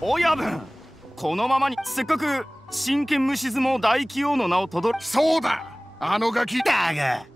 親分このままにせっかく真剣無視相撲大器王の名を轟。そうだ。あのガキ。だが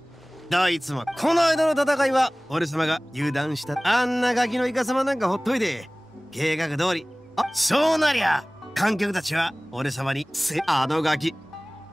どいつもこの間の戦いは俺様が油断したあんなガキのイカ様なんかほっといて。計画通り。あそうなりゃ観客たちは俺様にせあのガキ。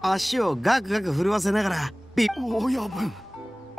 足をガクガク震わせながらビッ。親分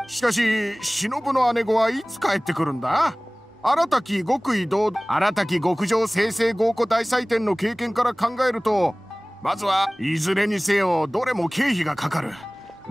しかし忍の姉子はいつ帰ってくるんだ？新たき極意堂新たき極上生成合古大祭典の経験から考えるとまずはいずれにせよどれも経費がかかる。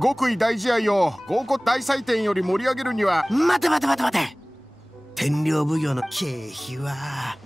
極意大試合を合古大祭典より盛り上げるには待て待て待て待て。天領奉行の経費は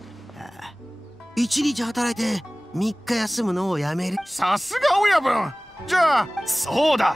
一日働いて3日休むのをやめる。さすが親分。じゃあそうだ。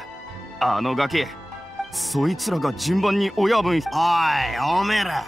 あのガキそいつらが順番に親分。おいおめえら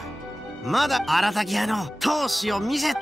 まだ荒滝屋の闘志を見せ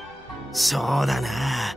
そうだな。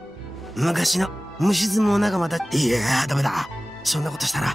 昔の虫相撲仲間だいやダメだ。そんなことしたら。よ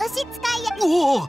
牛使いや。おお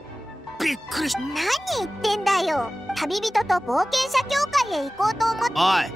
びっくりし何言ってんだよ。旅人と冒険者協会へ行こうと思って。おい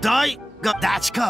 大がダチコ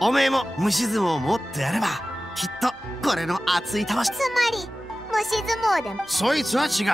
おめえも虫相撲を持ってやればきっとこれの熱い魂。つまり虫相撲でも。そいつは違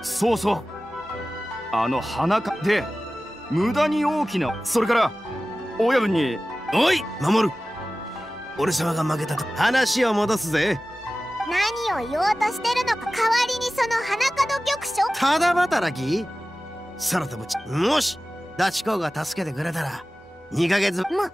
う。そうそうあの鼻かで無駄に大きなそれから親分におい守る。俺様が負けたと話を戻すぜ。何を言おうとしてるのか代わりにその花門玉書。ただ働きそらともちもしダチ公が助けてくれたら2ヶ月ま毎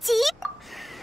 日？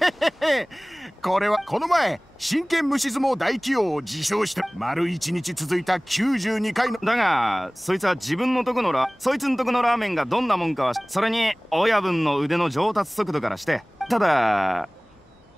これはこの前真剣虫相撲大器王を自称して丸1日続いた92回の。だがそいつは自分のとこのラそいつんとこのラーメンがどんなもんかはそれに親分の腕の上達速度からしてただ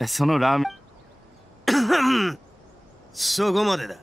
そのラーメン そこまでだ。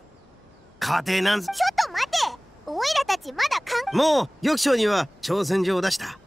家庭なんちょっと待て。おいらたちまだかんもう玉将には挑戦状を出した。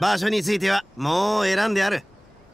場所についてはもう選んである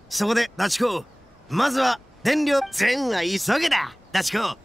そこでダチ公まずは電量。全は急げだ。ダチ公話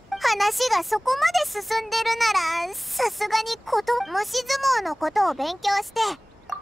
がそこまで進んでるならさすがにこと虫相撲のことを勉強して。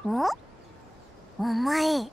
んお前。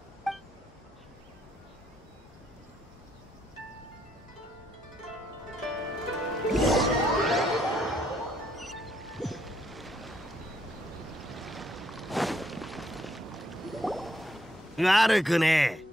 悪くねえ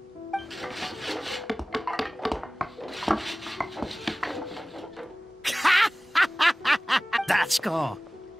ダチコ。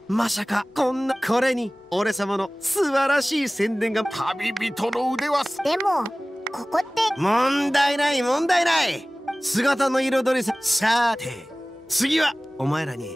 まさかこんなこれに俺様の素晴らしい宣伝が旅人の腕はでもここって問題ない問題ない。姿の彩りさ。さて次はお前らに。おお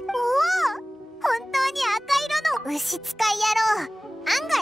本当に赤色の牛使い野郎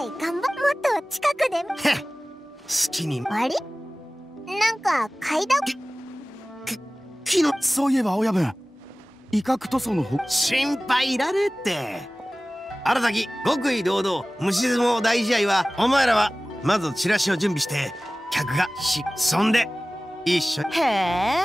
案外頑張もっと近くでへっ好きに。あれ？なんか階段？ききのそういえば親分威嚇塗装の方心配いられって。新たき極意堂々虫相撲大試合はお前らはまずチラシを準備して客がしそんで一緒へえ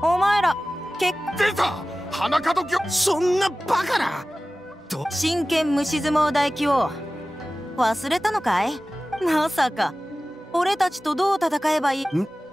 お前らけ出た!花門魚そんなバカな!と。真剣虫相撲大器を忘れたのかい?まさか俺たちとどう戦えばいい?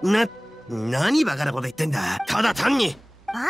な何バカなこと言ってんだ?ただ単に。あ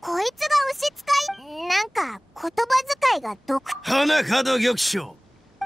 こいつが牛使いなんか言葉遣いが独花門玉将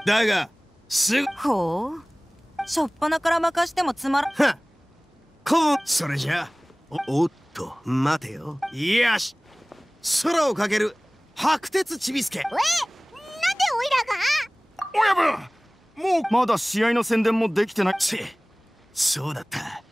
だがすぐ。ほう。しょっぱなから任してもつまらはこうそれじゃ。おおっと待てよ。よし。空をかける。白鉄ちびすけ。えなんでおいらが？親分もうまだ試合の宣伝もできてない。しそうだった。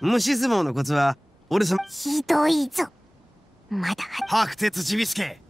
虫相撲のコツは俺さひどいぞまだ白鉄ちびすけ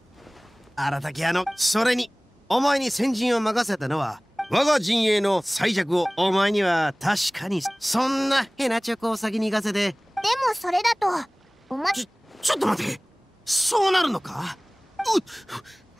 荒滝屋のそれにお前に先陣を任せたのは我が陣営の最弱をお前には確かにそんなヘナチョコを先に行かせて。でもそれだとお前ちちょっと待て。そうなるのか？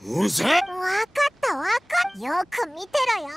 ううるせえ。分かった分かった。よく見てろよ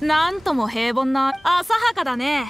なんとも平凡な浅はかだね。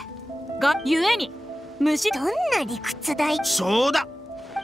がゆえに虫。どんな理屈だい？そうだ。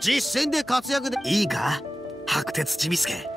実戦で活躍でいいか白鉄ちびすけ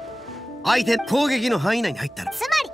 相手攻撃の範囲内に入ったら。つまり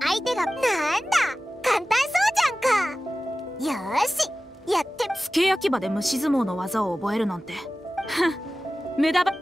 相手がなんだ？簡単そうじゃんか。よーしやって。つけ焼き場で虫相撲の技を覚えるなんて。ふん無駄ば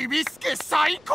ちびすけ最高！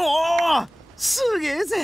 おおすげえぜ。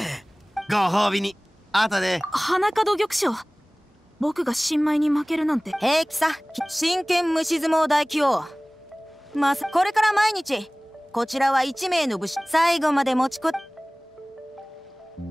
ご褒美に。後で。花門玉将僕が新米に負けるなんて。平気さ。真剣虫相撲大王。まずこれから毎日。こちらは1名の武士。最後まで持ちこ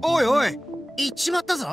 おいおい行っちまったぞ。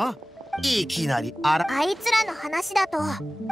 いきなりあら。あいつらの話だと。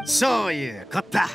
そういうこった。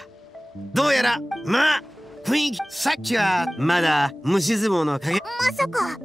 どうやらまあ雰囲気さっきはまだ虫相撲の影。まさか。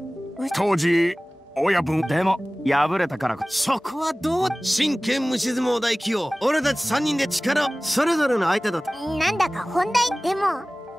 当時親分でも敗れたからこそ。こはどう真剣虫相撲大器用俺たち3人で力を。それぞれの相手だとなんだか本題でも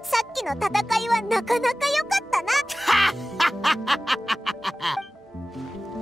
さっきの戦いはなかなか良かったな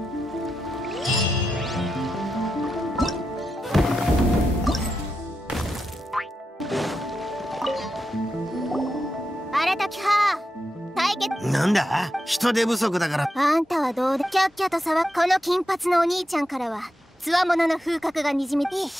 なんだ？人手不足だから。あんたはどうでキャッキャと騒ぐこの金髪のお兄ちゃんからは。つわものの風格がにじみてひひ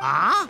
あ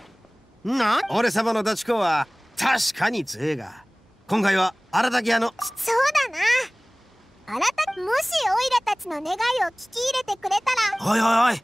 あ？な？俺様のダチ公は確かに強えが。今回は荒滝屋の。そうだな。あらたもしオイラたちの願いを聞き入れてくれたら。おいおいおい。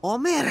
おめえら。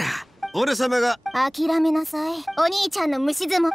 俺様が。諦めなさい。お兄ちゃんの虫相撲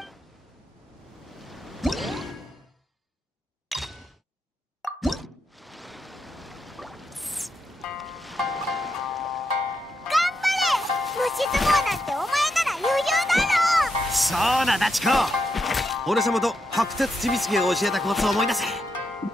俺様と白鉄ちびすけを教えたコツを思い出せ。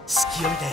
隙を見て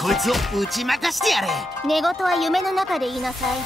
こいつを打ち負かしてやれ。寝言は夢の中で言いなさい。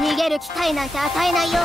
逃げる機会なんて与えないよ。